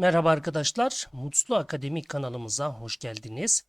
Merhaba arkadaşlar, Mutlu Akademik kanalımıza hoş geldiniz.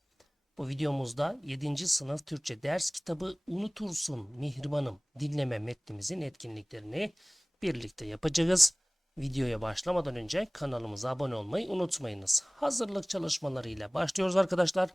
Bu videomuzda 7. sınıf Türkçe ders kitabı Unutursun Mihribanım dinleme metnimizin etkinliklerini birlikte yapacağız. Videoya başlamadan önce kanalımıza abone olmayı unutmayınız. Hazırlık çalışmalarıyla başlıyoruz arkadaşlar.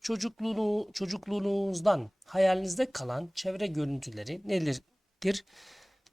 Çocukluğunu, çocukluğunuzdan hayalinizde kalan çevre görüntüleri nelerdir?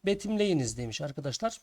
Betimleyiniz demiş arkadaşlar.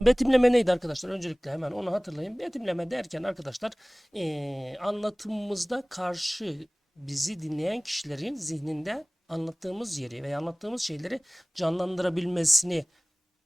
Betimleme neydi arkadaşlar? Öncelikle hemen onu hatırlayın. Betimleme derken arkadaşlar eee, anlatımımızda karşı bizi dinleyen kişilerin zihninde anlattığımız yeri veya anlattığımız şeyleri canlandırabilmesini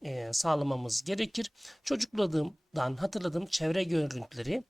eee, sağlamamız gerekir. Çocukluğumdan hatırladığım çevre görüntüleri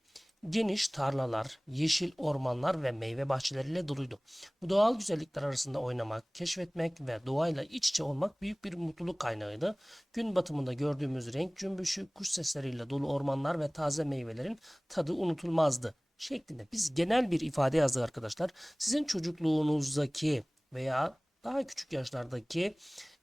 geniş tarlalar, yeşil ormanlar ve meyve bahçeleriyle doluydu. Bu doğal güzellikler arasında oynamak, keşfetmek ve doğayla iç içe olmak büyük bir mutluluk kaynağıydı. Gün batımında gördüğümüz renk cümbüşü, kuş sesleriyle dolu ormanlar ve taze meyvelerin tadı unutulmazdı şeklinde biz genel bir ifade yazdık arkadaşlar. Sizin çocukluğunuzdaki veya daha küçük yaşlardaki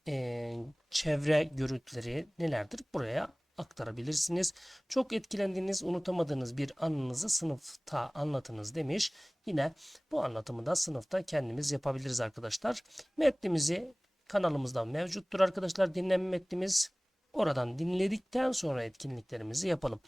eee, çevre görüntüleri nelerdir? Buraya aktarabilirsiniz. Çok etkilendiğiniz, unutamadığınız bir anınızı sınıfta anlatınız demiş. Yine bu anlatımı da sınıfta kendimiz yapabiliriz arkadaşlar. Metnimizi kanalımızda mevcuttur arkadaşlar. Dinleme metnimiz. Oradan dinledikten sonra etkinliklerimizi yapalım.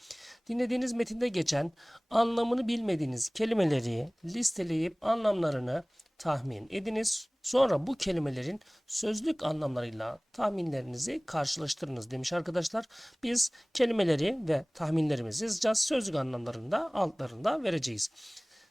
Dinlediğiniz metinde geçen anlamını bilmediğiniz kelimeleri listeleyip anlamlarını tahmin ediniz. Sonra bu kelimelerin sözlük anlamlarıyla tahminlerinizi karşılaştırınız demiş arkadaşlar. Biz kelimeleri ve tahminlerimizi yazacağız. Sözlük anlamlarını da altlarında vereceğiz.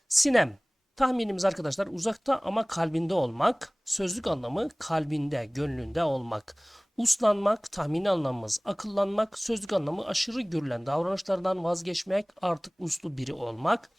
Sinem. Tahminimiz arkadaşlar uzakta ama kalbinde olmak. Sözlük anlamı kalbinde, gönlünde olmak. Uslanmak, tahmini anlamımız akıllanmak. Sözlük anlamı aşırı görülen davranışlardan vazgeçmek, artık uslu biri olmak.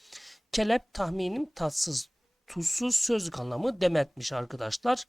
Kelep tahminim tatsız, tuzsuz sözlük anlamı demetmiş arkadaşlar.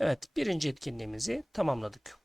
Evet birinci etkinliğimizi tamamladık.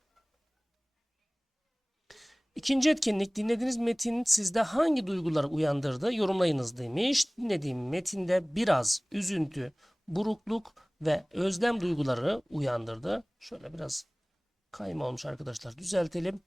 İkinci etkinlik dinlediğiniz metin sizde hangi duyguları uyandırdı yorumlayınız demiş. Dinlediğim metinde biraz üzüntü, burukluk ve özlem duyguları uyandırdı. Şöyle biraz kayma olmuş arkadaşlar düzeltelim.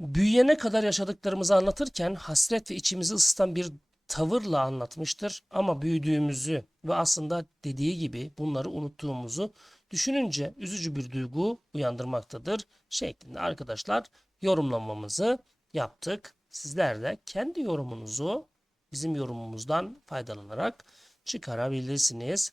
Büyüyene kadar yaşadıklarımızı anlatırken hasret ve içimizi ısıtan bir tavırla anlatmıştır. Ama büyüdüğümüzü ve aslında dediği gibi bunları unuttuğumuzu düşününce üzücü bir duygu uyandırmaktadır şeklinde arkadaşlar yorumlamamızı yaptık. Sizler de kendi yorumunuzu bizim yorumumuzdan faydalanarak çıkarabilirsiniz.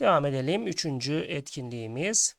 Devam edelim. Üçüncü etkinliğimiz.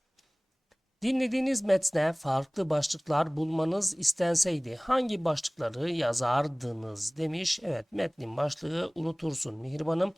Dinlediğiniz metne farklı başlıklar bulmanız istenseydi hangi başlıkları yazardınız demiş. Evet metnin başlığı unutursun Mihribanım.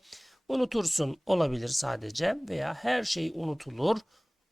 Unutursun olabilir sadece veya her şey unutulur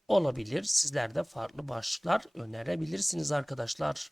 olabilir. Sizler de farklı başlıklar önerebilirsiniz arkadaşlar.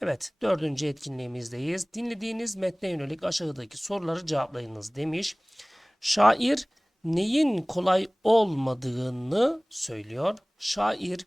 Evet dördüncü etkinliğimizdeyiz. Dinlediğiniz metne yönelik aşağıdaki soruları cevaplayınız demiş. Şair neyin kolay olmadığını söylüyor. Şair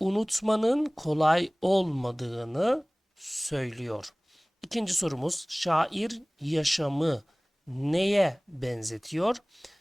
unutmanın kolay olmadığını söylüyor. İkinci sorumuz şair yaşamı neye benzetiyor?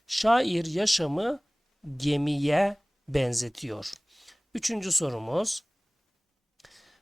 Şair yaşamı gemiye benzetiyor. Üçüncü sorumuz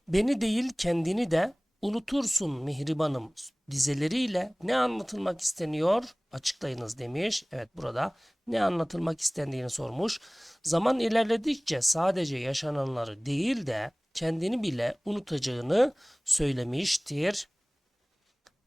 beni değil kendini de unutursun mihribanım dizeleriyle ne anlatılmak isteniyor? Açıklayınız demiş. Evet burada ne anlatılmak istendiğini sormuş. Zaman ilerledikçe sadece yaşananları değil de kendini bile unutacağını söylemiştir.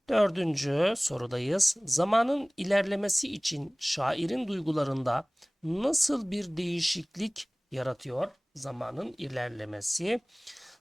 Dördüncü sorudayız. Zamanın ilerlemesi için şairin duygularında nasıl bir değişiklik yaratıyor? Zamanın ilerlemesi.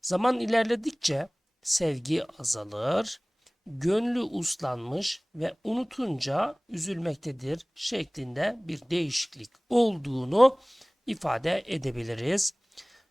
Zaman ilerledikçe sevgi azalır, gönlü uslanmış ve unutunca üzülmektedir şeklinde bir değişiklik olduğunu ifade edebiliriz.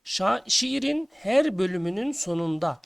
Şa şiirin her bölümünün sonunda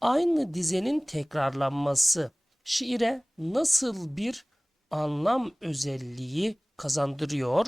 aynı dizenin tekrarlanması şiire nasıl bir anlam özelliği kazandırıyor?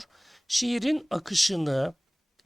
Şiirin akışını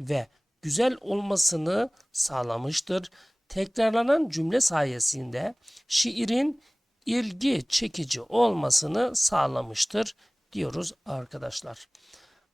ve güzel olmasını sağlamıştır. Tekrarlanan cümle sayesinde şiirin ilgi çekici olmasını sağlamıştır diyoruz arkadaşlar.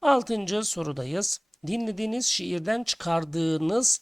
Altıncı sorudayız. Dinlediğiniz şiirden çıkardığınız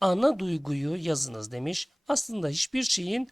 ana duyguyu yazınız demiş. Aslında hiçbir şeyin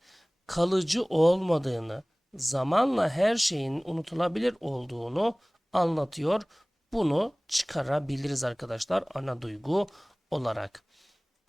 kalıcı olmadığını, zamanla her şeyin unutulabilir olduğunu anlatıyor. Bunu çıkarabiliriz arkadaşlar ana duygu olarak.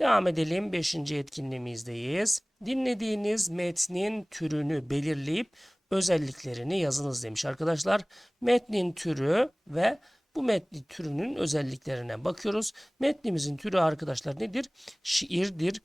Devam edelim. Beşinci etkinliğimizdeyiz. Dinlediğiniz metnin türünü belirleyip özelliklerini yazınız demiş arkadaşlar. Metnin türü ve bu metnin türünün özelliklerine bakıyoruz. Metnimizin türü arkadaşlar nedir? Şiirdir.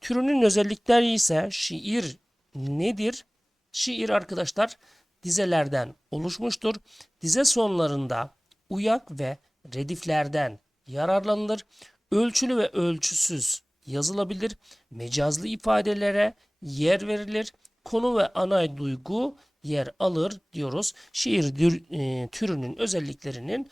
Türünün özellikleri ise şiir nedir? Şiir arkadaşlar dizelerden oluşmuştur. Dize sonlarında uyak ve rediflerden yararlanılır. Ölçülü ve ölçüsüz yazılabilir. Mecazlı ifadelere yer verilir. Konu ve ana duygu yer alır diyoruz. Şiir e, türünün özelliklerinin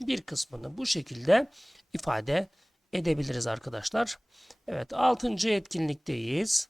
bir kısmını bu şekilde ifade edebiliriz arkadaşlar. Evet 6. etkinlikteyiz.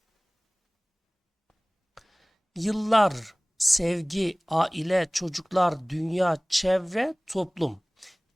Yıllar, sevgi, aile, çocuklar, dünya, çevre, toplum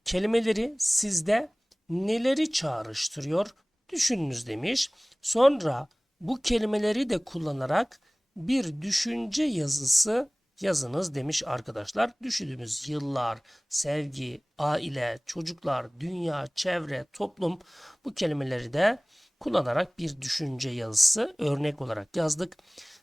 kelimeleri sizde neleri çağrıştırıyor? Düşününüz demiş. Sonra bu kelimeleri de kullanarak bir düşünce yazısı yazınız demiş arkadaşlar. Düşündüğümüz yıllar, sevgi, aile, çocuklar, dünya, çevre, toplum bu kelimeleri de kullanarak bir düşünce yazısı örnek olarak yazdık.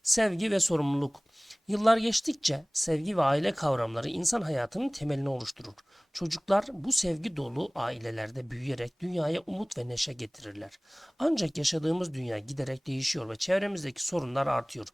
Sevgi ve sorumluluk. Yıllar geçtikçe sevgi ve aile kavramları insan hayatının temelini oluşturur. Çocuklar bu sevgi dolu ailelerde büyüyerek dünyaya umut ve neşe getirirler. Ancak yaşadığımız dünya giderek değişiyor ve çevremizdeki sorunlar artıyor.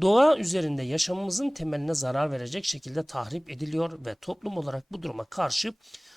Doğa üzerinde yaşamımızın temeline zarar verecek şekilde tahrip ediliyor ve toplum olarak bu duruma karşı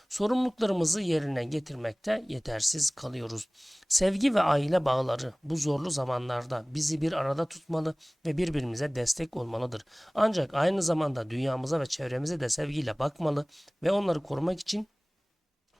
sorumluluklarımızı yerine getirmekte yetersiz kalıyoruz. Sevgi ve aile bağları bu zorlu zamanlarda bizi bir arada tutmalı ve birbirimize destek olmalıdır. Ancak aynı zamanda dünyamıza ve çevremize de sevgiyle bakmalı ve onları korumak için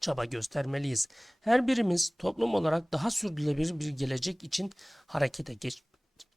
çaba göstermeliyiz. Her birimiz toplum olarak daha sürdürülebilir bir gelecek için harekete geç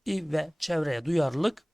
ve çevreye duyarlılık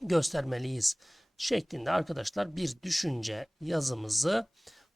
göstermeliyiz şeklinde arkadaşlar bir düşünce yazımızı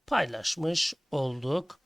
paylaşmış olduk.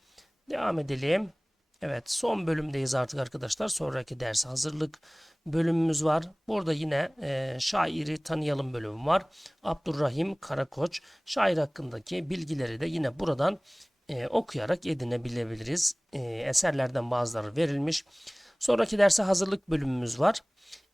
Devam edelim. Evet son bölümdeyiz artık arkadaşlar. Sonraki ders hazırlık bölümümüz var. Burada yine e, şairi tanıyalım bölümü var. Abdurrahim Karakoç. Şair hakkındaki bilgileri de yine buradan e, okuyarak edinebiliriz. E, eserlerden bazıları verilmiş. Sonraki derse hazırlık bölümümüz var.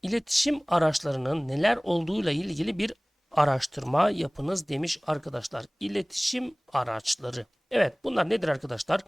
İletişim araçlarının neler olduğuyla ilgili bir araştırma yapınız demiş arkadaşlar. İletişim araçları. Evet bunlar nedir arkadaşlar?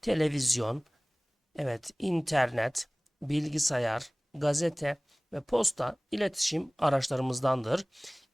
Televizyon, evet internet, bilgisayar, gazete ve posta iletişim araçlarımızdandır.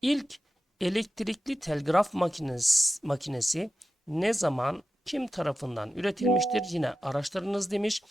İlk elektrikli telgraf makinesi, makinesi ne zaman kim tarafından üretilmiştir? Yine araçlarınız demiş.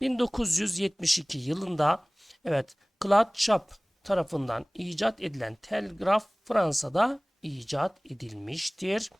1972 yılında evet Claude Chap tarafından icat edilen telgraf Fransa'da icat edilmiştir.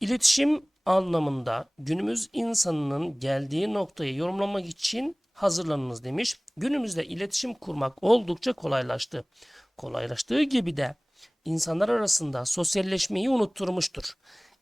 İletişim anlamında günümüz insanının geldiği noktayı yorumlamak için hazırlanınız demiş. Günümüzde iletişim kurmak oldukça kolaylaştı. Kolaylaştığı gibi de insanlar arasında sosyalleşmeyi unutturmuştur.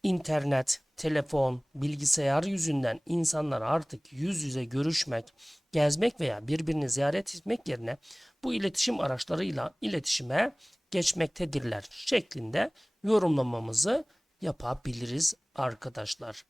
İnternet, telefon, bilgisayar yüzünden insanlar artık yüz yüze görüşmek, gezmek veya birbirini ziyaret etmek yerine bu iletişim araçlarıyla iletişime geçmektedirler şeklinde yorumlamamızı yapabiliriz arkadaşlar.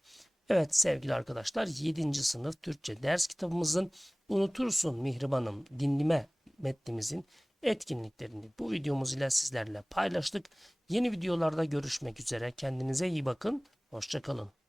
Evet sevgili arkadaşlar 7. sınıf Türkçe ders kitabımızın Unutursun Mihribanım dinleme metnimizin etkinliklerini bu videomuz ile sizlerle paylaştık. Yeni videolarda görüşmek üzere. Kendinize iyi bakın. Hoşçakalın.